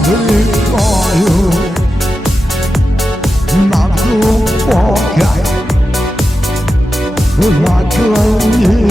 рекою Над глубокой наклонилась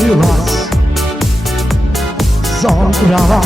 сон трава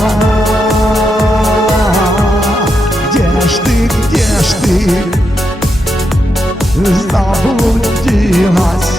Где ж ты, где ж ты? Заблудилась.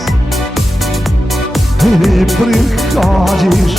Или приходишь?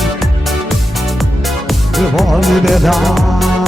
Вот беда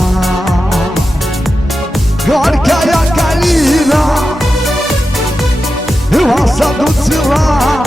Горькая калина В саду цела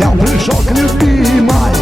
Я пришел к любимой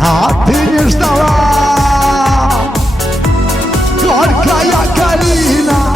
А ты не ждала. Горькая калина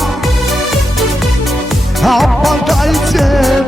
Опадайте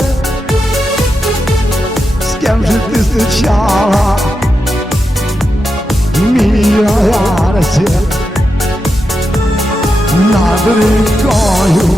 С кем же ты встречала? Милая Россия Рекою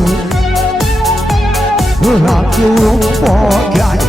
Над глубокой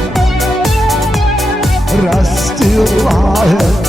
Расстилает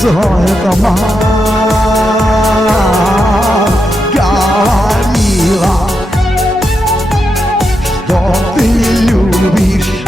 Злое дома Говорила Что ты любишь?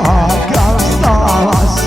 Оказалось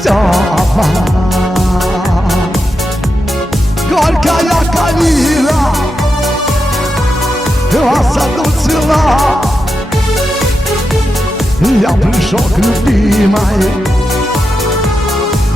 Все обман Горькая калина. В саду цвела Я пришел к любимой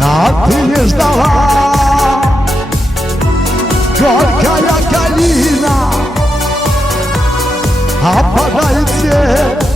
А ты не ждала. Горькая калина Опадает свет.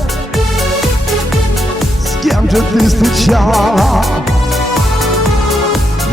С кем же ты встречала?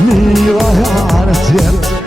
Милая рассвет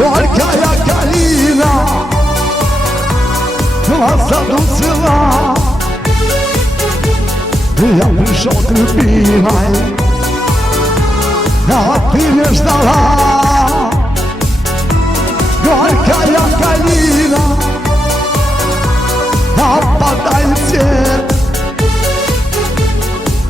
Горькая калина Глаза ну, дусила Я пришел к любимой А ты не ждала. Горькая калина а Опадайте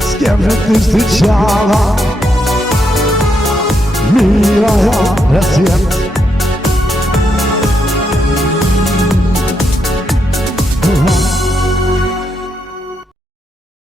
С кем же ты встречала? Милая рассвет